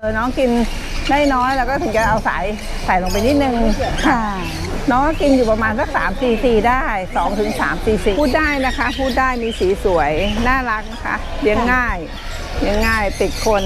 เออน้องกินได้น้อยแล้วก็ถึงจะเอาสายใส่ลงไปนิดนึงค่ะ น้องก็กินอยู่ประมาณสัก3 cc ได้2ถึง3 cc พูดได้นะคะ พูดได้มีสีสวย น่ารักนะคะเลี้ยงง่ายเลี้ยงง่ายติดคน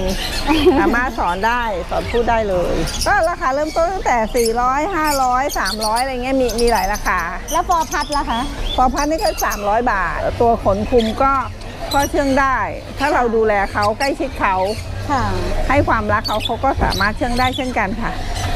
สามารถสอนได้สอนพูดได้เลย ก็ราคาเริ่มต้นตั้งแต่ 400 500 300 อะไรเงี้ยมีมีหลายราคา แล้วฟอร์พัดล่ะคะพอพันนี่ก็ 300 บาท ตัวขนคุมก็ ก็เชื่องได้ ถ้าเราดูแลเขาใกล้ชิดเขา ค่ะ ให้ความรักเขาเขาก็สามารถเชื่องได้เช่นกันค่ะ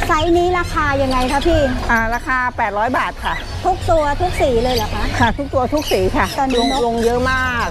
ไซส์นี้ราคายังไงคะพี่ อ่าราคา 800 บาทค่ะ ทุกตัวทุกสีเลยเหรอคะ ค่ะ ทุกตัวทุกสีค่ะตอนนี้ลงนกลงเยอะมาก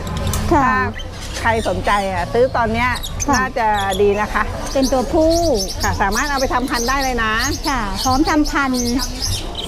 ค่ะถ้าใครสนใจอะซื้อตอนเนี้ยค่ะ น่าจะดีนะคะเป็นตัวผู้ค่ะ สามารถเอาไปทำพันธุ์ได้เลยนะ ค่ะ พร้อมทำพันธุ์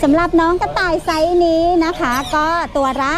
สำหรับน้องกระต่ายไซส์นี้นะคะ ก็ตัวละ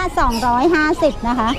250 นะคะ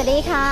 สวัสดีค่ะ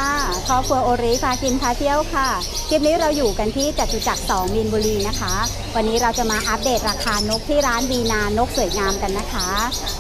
ครอบครัวโอริพากินพาเที่ยวค่ะ คลิปนี้เราอยู่กันที่จตุจักร2มีนบุรีนะคะ วันนี้เราจะมาอัปเดตราคานกที่ร้านวีนานกสวยงามกันนะคะ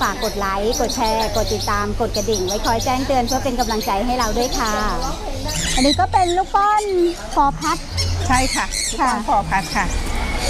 ฝากกดไลค์ กดแชร์ กดติดตาม กดกระดิ่ง ไว้คอยแจ้งเตือนเพื่อเป็นกำลังใจให้เราด้วยค่ะ อันนี้ก็เป็นลูกป้อนฟอร์พัด ใช่ค่ะค่ะ พอพัดค่ะ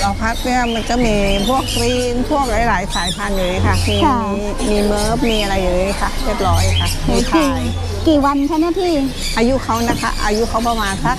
เราพัดเนี่ยมันจะมีพวกกรีน พวกหลาย ๆ สายพันธุ์อยู่เลยค่ะ มีค่ะ มีมีเมิร์ฟมีอะไรอยู่เลยค่ะ เรียบร้อยค่ะ มีกี่พาย กี่วันคะเนี่ยพี่ อายุเขานะคะ อายุเขาประมาณสัก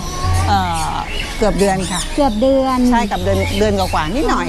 เอ่อเกือบเดือนค่ะ เกือบเดือนใช่กับเดือนเดือนกว่าๆนิดหน่อย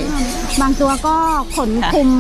บางตัวก็ขนค่ะ คุม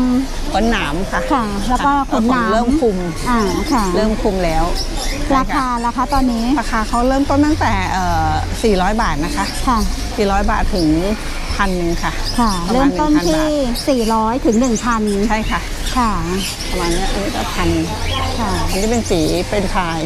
ขนหนามค่ะค่ะแล้วก็ขนหนาม เริ่มคุม อ่าค่ะ เริ่มคุมแล้วราคาราคาตอนนี้ ราคาเขาเริ่มต้นตั้งแต่เอ่อ400 บาทนะคะ ค่ะ 400 บาทถึง พันหนึ่งค่ะ ค่ะ ประเริ่มาณมต้น1,000 ที่บาท400 ถึง 1,000 ใช่ค่ะ ค่ะ ประมาณเนี้ยอันนี้ก็พันค่ะ อันนี้เป็นสีเป็นพาย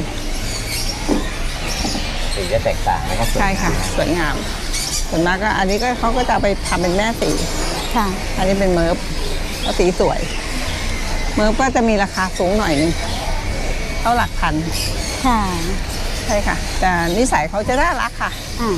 สีจะแตกต่างนะครับใช่ค่ะ สวยงามส่วนมากก็อันนี้ก็เขาก็จะเอาไปทำเป็นแม่สี ค่ะ อันนี้เป็นเมิร์ฟก็สีสวย เมิร์ฟก็จะมีราคาสูงหน่อยนึงเท่าหลักพัน ค่ะใช่ค่ะ แต่นิสัยเขาจะน่ารักค่ะ อ่า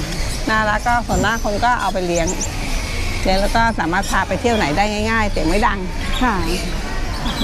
น่ารักก็ส่วนมากคนก็เอาไปเลี้ยงเลี้ยง แล้วก็สามารถพาไปเที่ยวไหนได้ง่ายๆ เสียงไม่ดังค่ะ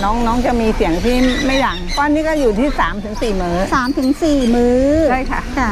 น้องน้องจะมีเสียงที่ไม่ดังป้อนนี่ก็อยู่ที่3ามถึงสี่มื้อ3ถึง4มื้อใช่ค่ะค่ะ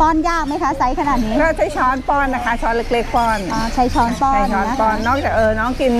ป้อนยากไหมคะไซส์ขนาดนี้ก็ใช้ช้อนป้อนนะคะ ช้อนเล็กๆป้อนอ่าใช้ช้อนป้อนใช้ช้อนนะป้อคะนนอกจากเออน้องกิน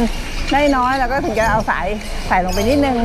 ได้น้อยแล้วก็ถึงจะเอาสายใส่ลงไปนิดนึง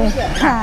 ค่ะ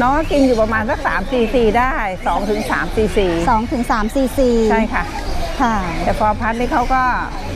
น้องก็กินอยู่ประมาณสัก3 cc ได้2ถึง3 cc 2ถึง3 cc ใช่ค่ะ ค่ะ แต่ฟอร์พัทนี่เขาก็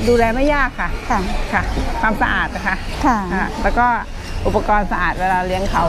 ดูแลไม่ยากค่ะ ค่ะ ค่ะ ความสะอาดนะคะค่ะอะแล้วก็อุปกรณ์สะอาดเวลาเลี้ยงเขา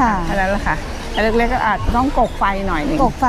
ค่ะแค่นั้นแหละค่ะแต่เล็กๆก็อาจต้องกกไฟหน่อยหนึงกกไฟ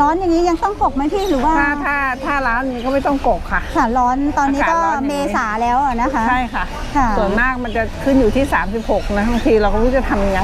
ร้อนอย่างนี้ยังต้องกกไหมพี่หรือว่า ถ้าถ้าถ้าร้านนี้ก็ไม่ต้องกกค่ะ ค่ะร้อนตอนนี้ก็อากาศร้อนอย่างนี้ เมษาแล้วอะนะคะ ใช่ค่ะ ค่ะ ส่วนมากมันจะขึ้นอยู่ที่ 36 นะบางทีเราก็ไม่รู้จะทำยังไง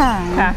ค่ะ ค่ะ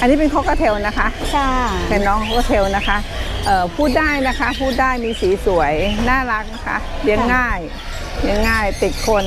อันนี้เป็นโคกเทลนะคะค่ะเป็นน้องโคกเทลนะคะเอ่อพูดได้นะคะ พูดได้มีสีสวยน่ารักนะคะเลี้ยงง่ายเลี้ยงง่ายติดคน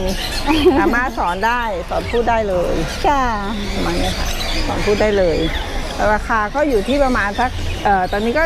สามารถสอนได้สอนพูดได้เลยค่ะประมาณนี้ค่ะสอนพูดได้เลยแล้วราคาก็อยู่ที่ประมาณสักเอ่อตอนนี้ก็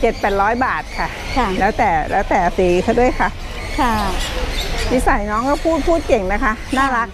เจ็ดแปดร้อยบาทค่ะค่ะ แล้วแต่แล้วแต่สีเขาด้วยค่ะ ค่ะนิสัยน้องก็พูดพูดเก่งนะคะ น่ารัก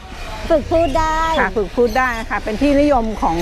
ฝึกพูดได้ ค่ะฝึกพูดได้ค่ะ เป็นที่นิยมของ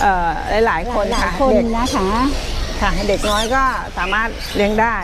เอ่อหลาย ๆ คนหลาค่ะยๆคนเด็กนะคะ ค่ะเด็กน้อยก็สามารถเลี้ยงได้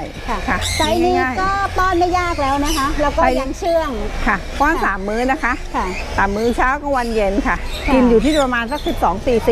ค่ะไซส์นี้ง่ายก็ป้อนไม่ยากแล้วนะคะ แล้วก็ไซส์นี้ยังเชื่องๆค่ะป้อนสามมื้อนะคะค่ะ สามมื้อเช้ากลางวันเย็นค่ะ ค่ะ กินอยู่ที่ประมาณสัก 12 cc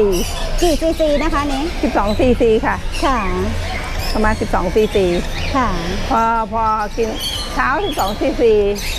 กี่ซีซีนะคะนี้12 cc ค่ะ ค่ะ ประมาณ 12 cc ค่ะ พอพอกิน เช้า 12 cc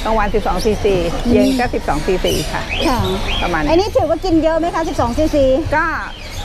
กลางวัน 12 cc เย็นก็12 cc ค่ะ ค่ะประมาณไอ้นี้นี่ถือว่ากินเยอะไหมคะ 12ซีซี ก็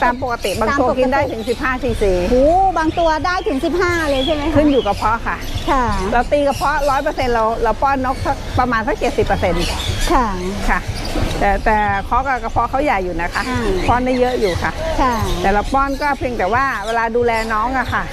ตามปกติบางตามตัวปกติกินได้ถึง 15 cc โอ้บางตัวได้ถึง 15 เลยใช่ไหมคะขึ้นอยู่กับเพาะค่ะ ค่ะ เราตีกระเพาะร้อยเปอร์เซ็นต์เราเราป้อนนกสักประมาณสักเจ็ดสิบเปอร์เซ็นต์ค่ะ ค่ะ แต่แต่เคาะกับกระเพาะเขาใหญ่อยู่นะคะอ่าป้อนได้เยอะอยู่ค่ะ ค่ะ แต่เราป้อนก็เพียงแต่ว่าเวลาดูแลน้องอะค่ะ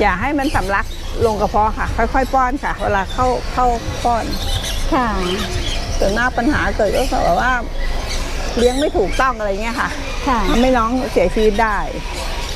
อย่าให้มันสำลัก ลงกระเพาะค่ะ ค่อย ๆ ป้อนค่ะ เวลาเข้าเข้าป้อนค่ะส่วนมากปัญหาเกิดก็คือแบบว่าเลี้ยงไม่ถูกต้องอะไรเงี้ยค่ะค่ะทำให้น้องเสียชีวิตได้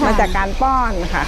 ค่ะมาจากการป้อนค่ะ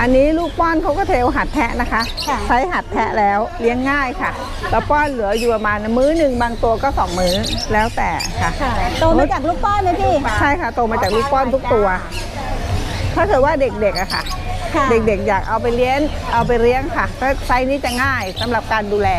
อันนี้ลูกป้อนเขาก็เทลหัดแทะนะคะค่ะใช้หัดแทะแล้วเลี้ยงง่ายค่ะ แล้วป้อนเหลืออยู่ประมาณมื้อหนึ่งบางตัวก็สองมื้อแล้วแต่ค่ะค่ะโตมาจากลูกป้อนเลยพี่ใช่ค่ะโตมาจากลูกป้อนทุกตัว ถ้าเกิดว่าเด็กๆอะค่ะ ค่ะเด็กๆ อยากเอาไปเลี้ยงเอาไปเลี้ยงค่ะก็ไซส์นี้จะง่ายสำหรับการดูแล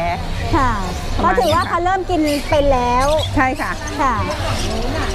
ค่ะประก็มาณถือว่านี้ค่ะ เขาเริ่มกินเป็นแล้วใช่ค่ะ ค่ะ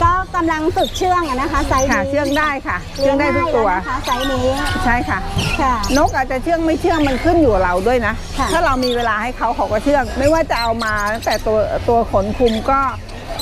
ก็กำลังฝึกเชื่องอะนะคะไซส์ค่ะนี้เชื่องได้ค่ะ เชื่องได้ทุกตัวเลี้ยงง่ายแล้นะคะไซส์นี้ใช่ค่ะ ค่ะ นกอาจจะเชื่องไม่เชื่องมันขึ้นอยู่กับเราด้วยนะ ค่ะ ถ้าเรามีเวลาให้เขาเขาก็เชื่อง ไม่ว่าจะเอามาตั้งแต่ตัวตัวขนคุมก็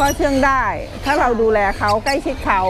ก็เชื่องได้ ถ้าเราดูแลเขาใกล้ชิดเขา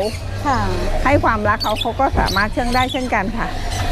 ค่ะ ให้ความรักเขาเขาก็สามารถเชื่องได้เช่นกันค่ะ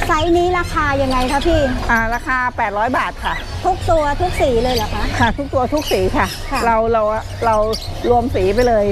ไซส์นี้ราคายังไงคะพี่ อ่าราคา 800 บาทค่ะ ทุกตัวทุกสีเลยเหรอคะ ค่ะ ทุกตัวทุกสีค่ะ ค่ะ เราเราเรารวมสีไปเลย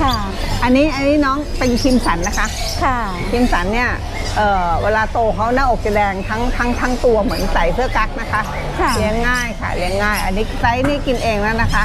ค่ะ อันนี้อันนี้น้องเป็นคิมสันนะคะ ค่ะ คิมสันเนี่ยเอ่อเวลาโตเขาหน้าอกจะแดงทั้งทั้งทั้งตัวเหมือนใส่เสื้อกั๊กนะคะค่ะ เลี้ยงง่ายค่ะเลี้ยงง่าย อันนี้ไซส์นี่กินเองแล้วนะคะ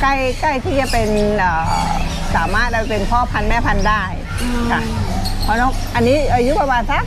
ใกล้ใกล้ที่จะเป็นเอ่อสามารถเอาไปเป็นพ่อพันธุ์แม่พันธุ์ได้ค่ะเพราะนกอันนี้อายุประมาณสัก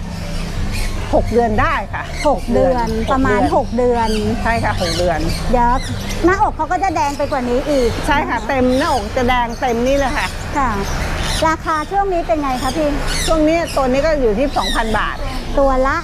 หกเดือนได้ค่ะหกเดือนหประมาณ เดือนหกเดือน ใช่ค่ะหกเดือน เดี๋ยวหน้าอกเขาก็จะแดงไปกว่านี้อีกใช่ค่ะ เต็มหน้าอกจะแดงเต็มนี่เลยค่ะ ค่ะ ราคาช่วงนี้เป็นไงคะพี่ ช่วงนี้ตัวนี้ก็อยู่ที่ 2,000 บาท ตัวละ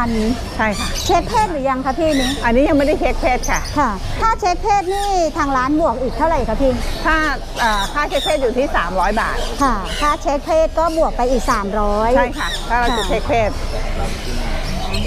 2,000 ใช่ค่ะ เช็คเพศหรือยังคะพี่นี้อันนี้ยังไม่ได้เช็คเพศค่ะ ค่ะ ถ้าเช็คเพศนี่ทางร้านบวกอีกเท่าไหร่คะพี่ ถ้าเอ่อค่าเช็คเพศอยู่ที่ 300 บาท ค่ะ ถ้าเช็คเพศก็บวกไปอีก 300 ใช่ค่ะ ถ้าเราจะค่ะเช็คเพศ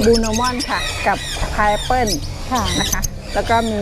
บูโนมอนค่ะ กับพายเปิลค่ะ นะคะ แล้วก็มี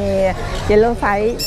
เยลโล่ไซส์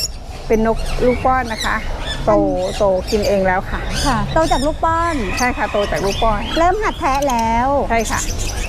เป็นนกลูกป้อนนะคะ โตโตกินเองแล้วค่ะ ค่ะ โตจากลูกป้อน ใช่ค่ะโตจากลูกป้อน เริ่มหัดแทะแล้วใช่ค่ะ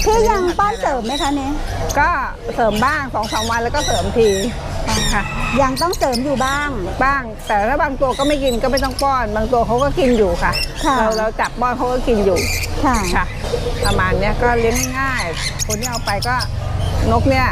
พี่ยังป้อนเสริมไหมคะเนี้ก็เสริมบ้างสองสามวันแล้วก็เสริมทีค่ะยังต้องเสริมอยู่บ้างบ้าง แต่ถ้าบางตัวก็ไม่กินก็ไม่ต้องป้อน บางตัวเขาก็กินอยู่ค่ะค่ะเราเราจับป้อนเขาก็กินอยู่ค่ะค่ะประมาณเนี้ยก็เลี้ยงง่ายๆคนที่เอาไปก็นกเนี่ย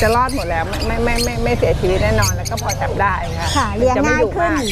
จะรอดหมดแล้วไม่ไม่ไม่ไม่ไม่เสียชีวิตแน่นอนแล้วก็พอจับได้ค่ะค่ะเลี้ยงจะไม่ง่ายดุขึ้นมาก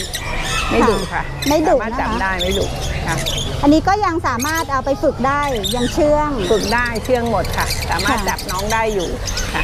ไม่ดุค่ะ ไม่ดุสามารถจับนะคะได้ไม่ดุค่ะ อันนี้ก็ยังสามารถเอาไปฝึกได้ยังเชื่อง ฝึกได้เชื่องหมดค่ะ สามารถค่ะ จับน้องได้อยู่ค่ะ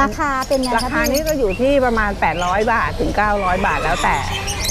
ราคาเป็นไงราคะคาพี่นี้ก็อยู่ที่ประมาณ 800 บาทถึง 900 บาทแล้วแต่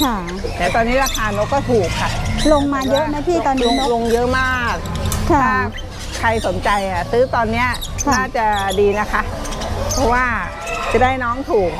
ค่ะ แต่ตอนนี้ราคานกก็ถูกค่ะลงมาเยอะนะพี่ตอนลนี้งนกลงเยอะมาก ค่ะ ถ้าใครสนใจอะซื้อตอนเนี้ยค่ะ น่าจะดีนะคะ เพราะว่าจะได้น้องถูก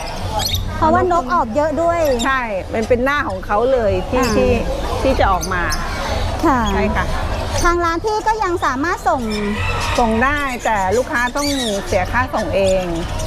เพราะว่านกออกเยอะด้วย ใช่ มันเป็นหน้าของเขาเลยที่อ่า ที่ที่จะออกมาค่ะ ใช่ค่ะ ทางร้านพี่ก็ยังสามารถส่ง ส่งได้แต่ลูกค้าต้องเสียค่าส่งเอง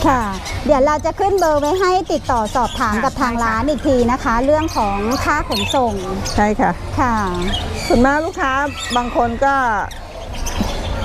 ค่ะ เดี๋ยวเราจะขึ้นเบอร์ไว้ให้ติดต่อสอบถามค่ะกับทางใช่ค่ะร้านอีกทีนะคะ เรื่องของค่าขนส่ง ใช่ค่ะ ค่ะ ส่วนมากลูกค้าบางคนก็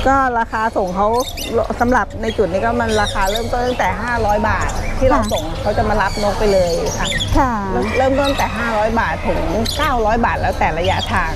ก็ราคาส่งเขาสำหรับในจุดนี้ก็มันราคาเริ่มต้นตั้งแต่ 500 บาท ที่เราค่ะส่งเขาจะมารับนกไปเลยค่ะค่ะเริ่มเริ่มต้นแต่ 500 บาทถึง 900 บาทแล้วแต่ระยะทาง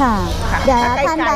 ค่ะค่ะเดี๋ยวถ้าใกล้ๆท่านใด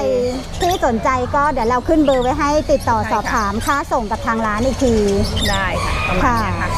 ที่สนใจก็เดี๋ยวเราขึ้นเบอร์ไว้ให้ติดต่อใช่สอบค่ะถามค่าส่งกับทางร้านอีกที ได้ค่ะประมาณเนี้ยค่ะ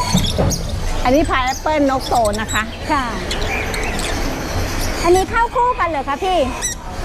อันนี้พายแอปเปิลนกโตนะคะ ค่ะ อันนี้เข้าคู่กันเหรอคะพี่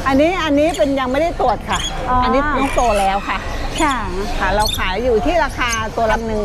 อันนี้อันนี้เป็นยังไม่ได้ตรวจค่ะอ๋ออั นนี้นกโตแล้วค่ะ ค่ะ ค่ะ เราขายอยู่ที่ราคาตัวละหนึ่ง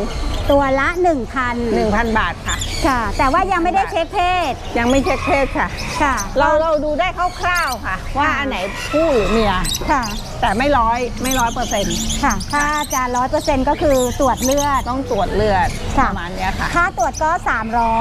ตัวละ1,000หนึ่งพันบาทค่ะ ค่ะ แต่ว่ายังไม่ได้เช็คเพศ ยังไม่เช็คเพศค่ะ ค่ะ เราเราดูได้คร่าวๆค่ะ ว่าอันไหนผู้หรือเมีย ค่ะ แต่ไม่ร้อยไม่ร้อยเปอร์เซ็นต์ค่ะ ถ้าจะร้อยเปอร์เซ็นต์ก็คือตรวจเลือด ต้องตรวจเลือดปค่ะ ระมาณเนี้ยค่ะค่าตรวจก็ 300สามร้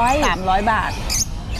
อยบาท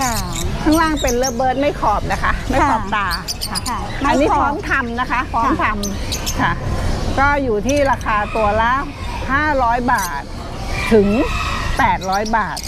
ค่ะ ข้างล่างเป็นเลเบิร์ดไม่ขอบนะคะ ไม่ขอบตาค่ะค่ะอันนี้ไม่ขอบพร้อมทำนะคะพร้อมทำค่ะ ก็อยู่ที่ราคาตัวละ 500 บาทถึง 800 บาท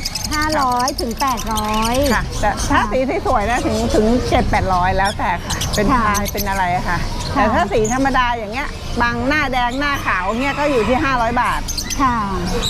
500 ถึง 800 ค่ะ แต่ถ้าสีสวยๆนะถึงถึง 7 800 แล้วแต่ค่ะ เป็นค่ะพายเป็นอะไรอะค่ะ ค่ะ แต่ถ้าสีธรรมดาอย่างเงี้ยบางหน้าแดงหน้าขาวเงี้ยก็อยู่ที่ 500 บาท ค่ะ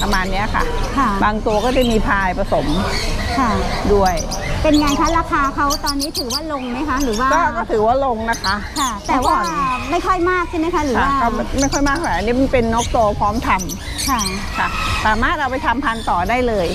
ประมาณเนี้ยค่ะ ค่ะ บางตัวก็จะมีพายผสมค่ะ ด้วยเป็นเป็นไงคะราคาเขาตอนนี้ถือว่าลงไหมคะ หรือว่าก็ก็ถือว่าลงนะคะค่ะ แต่ว่าเมื่อก่อนไม่ค่อยมากใช่ไหมคะหรือค่ะว่าก็ไม่ค่อยมากเท่าไหร่อันนี้มันเป็นนกโตพร้อมทำค่ะ ค่ะ สามารถเอาไปทำพันธุ์ต่อได้เลย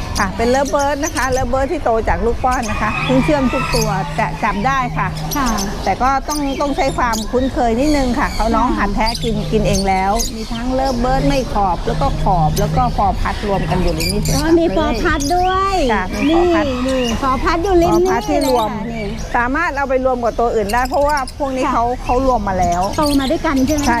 ค่ะ เป็นเลเบิร์ดนะคะเลเบิร์ดที่โตจากลูกป้อนนะคะซึ่งเชื่อมทุกตัวจะจับได้ค่ะ ค่ะ แต่ก็ต้องต้องใช้ความคุ้นเคยนิดนึงค่ะเขาน้องค่ะหัดแท้กินกินเองแล้ว มีทั้งเลิฟเบิร์ดไม่ขอบแล้วก็ขอบแล้วก็ฟอร์พัดรวมกันอยู่ในนี้เสร็จอ๋อสับมีฟอร์เลยพัดด้วยค่ะมีฟอร์นี่พัดนี่ฟอร์พัดอยู่ริมฟอร์นี่พัดที่รวมเลยค่ะนี่สามารถเอาไปรวมกับตัวอื่นได้ เพราะว่าพวกนี้ค่ะเขาเขารวมมาแล้วโตมาด้วยกันใช่ไหมใช่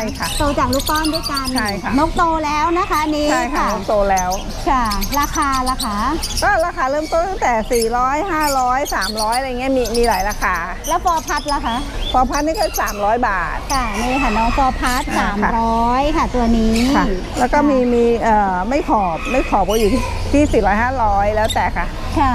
ค่ะโตจากลูกป้อนด้วยกันใช่ค่ะนกโตแล้วนะคะอันนี้ใช่ค่ะโตแล้วค่ะ ราคาราคาก็ราคาเริ่มต้นตั้งแต่ 400 500 300 อะไรเงี้ยมีมีหลายราคา แล้วฟอร์พัดล่ะคะพอพันนี่ก็ 300 บาท ค่ะนี่ค่ะน้องฟอร์พัดอ่าสามค่ะร้อยค่ะตัวนี้ค่ะ แล้วก็มีมีเอ่อไม่ขอบไม่ขอบก็อยู่ที่ที่ 400 500 แล้วแต่ค่ะ ค่ะ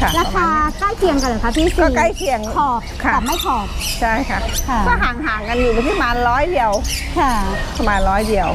ค่ะราคาใกล้เคียงกันเหรอคะพี่ก็สี่ใกล้เคียงขอบค่ะ กับไม่ขอบ ใช่ค่ะ ค่ะ ก็ห่างห่างๆกันอยู่ที่ประมาณร้อยเดียวค่ะ ประมาณร้อยเดียว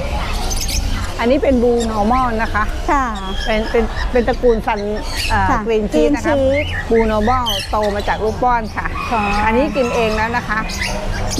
อันนี้เป็นบูนอร์มอลนะคะ ค่ะ เป็นเป็นเป็นตระกูลซันค่ะกรีนชีสนะคะ green cheese บูนอร์มอลโตมาจากลูกป้อนค่ะ ค่ะ อันนี้กินเองแล้วนะคะ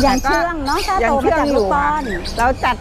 อย่างแต่เชื่องเนาะถ้ายัโตงมาเชื่องจากอลูกยู่ป้อค่ะน เราจัด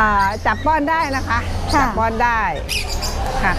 อ่าจับป้อนได้นะคะค่ะ จับป้อนได้ค่ะ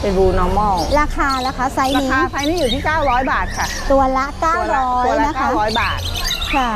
เป็นบูนอร์มอลราคาราคาไซส์รานี้ คาไซส์นี้อยู่ที่ 900 บาทค่ะตัวละ ตัวละตัว900 ละนะคะ 900 บาท ค่ะ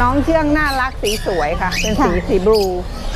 น้องเชื่องน่ารักสีสวยค่ะ เป็นสีค่ะสีบลู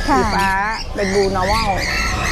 ค่ะ สีฟ้าเป็นบลูนอร์มอล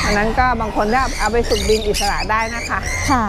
อันนั้นก็บางคนก็เอาไปฝึกบินอิสระได้นะคะค่ะ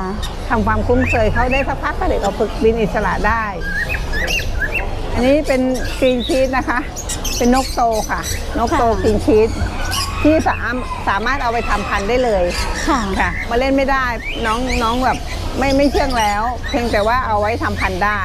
ทำความคุ้นเคยเขาได้สักพักก็เด็กเอาฝึกบินอิสระได้ อันนี้เป็นกรีนชีสนะคะ เป็นนกโตค่ะ นกโตค่ะ กรีนชีสที่สามสามารถเอาไปทำพันธุ์ได้เลย ค่ะ ค่ะมาเล่นไม่ได้น้องน้องแบบ ไม่ไม่เชื่องแล้ว เพียงแต่ว่าเอาไว้ทำพันธุ์ได้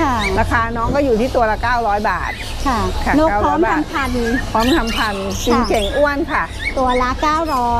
ค่ะ ราคาน้องก็อยู่ที่ตัวละ 900 บาท ค่ะค่ะนกพร้อม900บาททำพันธุ์พร้อมทำพันธุ์กินค่ะเก่งอ้วนค่ะ ตัวละ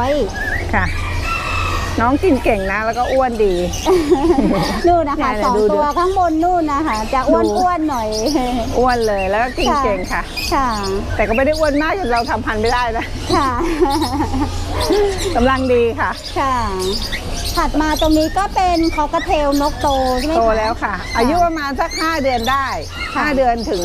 900 ค่ะ น้องกินเก่งนะ แล้วก็อ้วนดีนู่นนะคะเนี่ยสองดูดูตัวข้างบนนู่นนะคะ จะอ้วนดูอ้วนๆหน่อย อ้วนเลยแล้วก็กินค่ะเก่งค่ะ ค่ะ แต่ก็ไม่ได้อ้วนมากจนเราทำพันธุ์ไม่ได้นะ ค่ะกำลังดีค่ะ ค่ะ ถัดมาตรงนี้ก็เป็นคอกระเทลนกโตใช่ไหมคะโตแล้วค่ะ อายุประมาณสัก 5 เดือนได้ ค่ะ5 เดือนถึง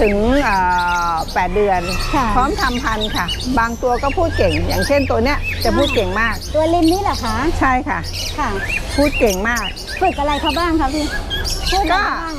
ถึงเอ่อ8เดือน ค่ะ พร้อมทำพันธุ์ค่ะ บางตัวก็พูดเก่ง อย่างเช่นตัวเนี้ยจะพูดเก่งมาก ตัวลินนี่เหรอคะใช่ค่ะ ค่ะ พูดเก่งมาก ฝึกอะไรเขาบ้างคะพี่พูดอะไรก็ บ้าง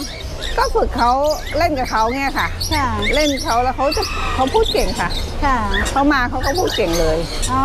ก็ฝึกเขาเล่นกับเขาเนี่ยค่ะ ค่ะ เล่นเขาแล้วเขาจะเขาพูดเก่งค่ะ ค่ะ เขามาเขาก็พูดเก่งเลยอ๋อ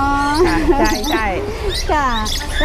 ค่ะใช่ใช่ค่ะ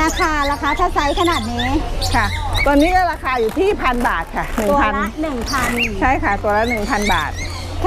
ราคาราคาถ้าไซส์ขนาดนี้ ค่ะตัวนี้ก็ราคาอยู่ที่พันบาทค่ะหนึ่งตัวพันละหนึ่งพันใช่ค่ะ ตัวละหนึ่งพันบาท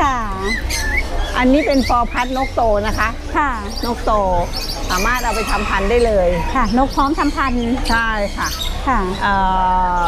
ค่ะ อันนี้เป็นฟอร์พัดนกโตนะคะ ค่ะ นกโต สามารถเอาไปทำพันธุ์ได้เลย ค่ะ นกพร้อมทำพันธุ์ ใช่ค่ะ ค่ะ เอ่อ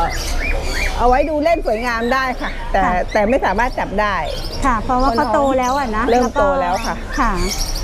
เอาไว้ดูเล่นสวยงามได้ค่ะ แต่ค่ะ แต่ไม่สามารถจับได้ ค่ะ เพราะว่าเขาโตแล้วอะนะเริ่มก็โตแล้วค่ะ ค่ะ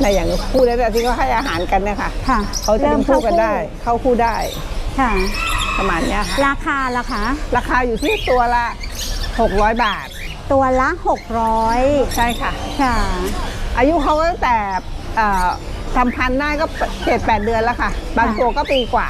ในอย่างคู่แล้วแต่ที่เขาให้อาหารกันเนี่ยค่ะค่ะเขาจะเป็นคู่กันได้ เข้าคู่ได้ค่ะ ประมาณเนี้ยค่ะราคาราคาราคาอยู่ที่ตัวละ 600 บาทตัวละหกร้อยใช่ค่ะ ค่ะ อายุเขาก็ตั้งแต่เอ่อทำพันธุ์ได้ก็เจ็ดแปดเดือนแล้วค่ะ บางตัวก็ปีกว่า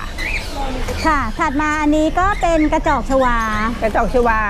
ค่ะ ถัดมาอันนี้ก็เป็นกระจอกชวา กระจอกชวา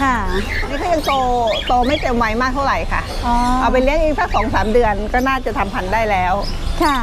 ค่ะ นี่เขายังโตโตไม่เต็มวัยมากเท่าไหร่ค่ะ อ๋อ เอาไปเลี้ยงอีกสักสองสามเดือนก็น่าจะทำพันธุ์ได้แล้ว ค่ะ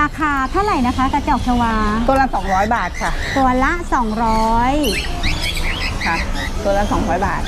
ราคาเท่าไหร่นะคะ กระจอกชวา ตัวละ 200 บาทค่ะ ตัวละ 200 ค่ะ ตัวละ 200 บาท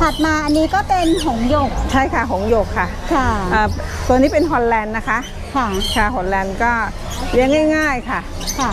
ถัดมาอันนี้ก็เป็นหงส์หยก ใช่ค่ะ หงส์หยกค่ะค่ะ อ่าตัวนี้เป็นฮอลแลนด์นะคะ ค่ะ ค่ะ ฮอลแลนด์ก็ เลี้ยงง่าย ๆค่ะ ค่ะ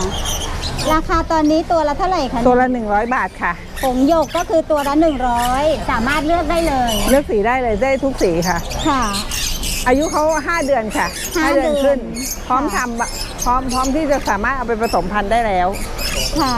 ราคาตอนนี้ตัวละเท่าไหร่คะตัวละ100 บาทค่ะหงส์หยกก็คือตัวละ 100 สามารถเลือกได้เลย เลือกสีได้เลยได้ทุกสีค่ะ ค่ะ อายุเขา5 เดือนค่ะห้า5เดือนขึ้นเดือนพร้อมค่ะทำพร้อมพร้อมที่จะสามารถเอาไปผสมพันธุ์ได้แล้ว ค่ะ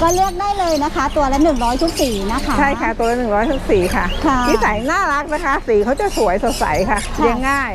ก็เลือกได้เลยนะคะ ตัวละ100ทุกสีนะคะ ใช่ค่ะตัวละ100ทุกสีค่ะค่ะนิสัยน่ารักนะคะ สีเขาจะสวยสดใสค่ะค่ะ เลี้ยงง่าย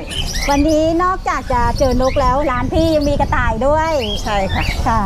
วันนี้นอกจากจะเจอนกแล้วร้านพี่ยังมีกระต่ายด้วยใช่ค่ะ ค่ะ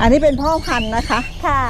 อันนี้เป็นพ่อพันธุ์นะคะ ค่ะ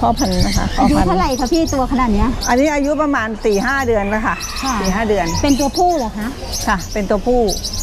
พ่อพันธุ์นะคะพ่ออายุพันธุ์เท่าไหร่คะพี่ตัวขนาดเนี้ย อันนี้อายุประมาณ4ี่ห้าเดือนแล้วค่ะค่ะ สี่ห้าเดือนเป็นตัวผู้เหรอคะค่ะ เป็นตัวผู้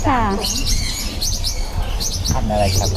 ค่ะ พันธุ์อะไรครับ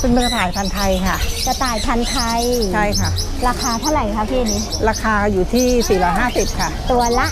เป็นกระต่ายพันธุ์ไทยค่ะ กระต่ายพันธุ์ไทย ใช่ค่ะ ราคาเท่าไหร่คะพี่นี้ ราคาอยู่ที่ 450 ค่ะ ตัวละ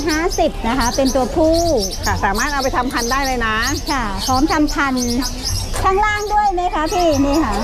450 นะคะ เป็นตัวผู้ค่ะ สามารถเอาไปทำพันธุ์ได้เลยนะ ค่ะ พร้อมทำพันธุ์ข้างล่างด้วยไหมคะพี่นี่ค่ะ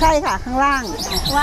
ใช่ค่ะข้างล่าง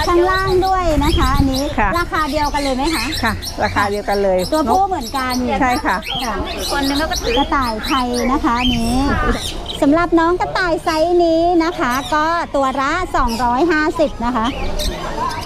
ข้างล่างด้วยนะคะอันนี้ค่ะ ราคาเดียวกันเลยไหมคะ ค่ะ ราคาเดียวกันเลยตัวผู้นกเหมือนกัน ใช่ค่ะค่ะคนนึงก็ถือกระต่ายไทยนะคะอันนี้ สำหรับน้องกระต่ายไซส์นี้นะคะ ก็ตัวละ250 นะคะ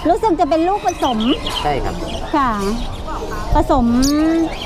รู้สึกจะเป็นลูกผสมใช่ครับ ค่ะ ผสม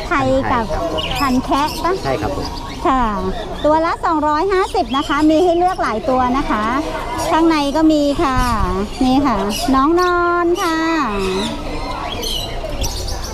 ไทยกับพันธุ์แคะปะใช่ครับผมค่ะ ตัวละ 250 นะคะ มีให้เลือกหลายตัวนะคะ ข้างในก็มีค่ะ นี่ค่ะ น้องนอนค่ะ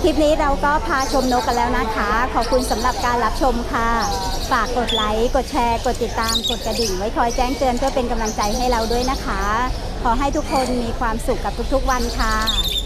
คลิปนี้เราก็พาชมนกกันแล้วนะคะ ขอบคุณสำหรับการรับชมค่ะ ฝากกดไลค์ กดแชร์ กดติดตาม กดกระดิ่ง ไว้คอยแจ้งเตือนเพื่อเป็นกำลังใจให้เราด้วยนะคะ ขอให้ทุกคนมีความสุขกับทุกๆวันค่ะ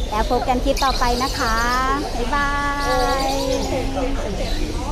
แล้วพบกันคลิปต่อไปนะคะ บ๊ายบาย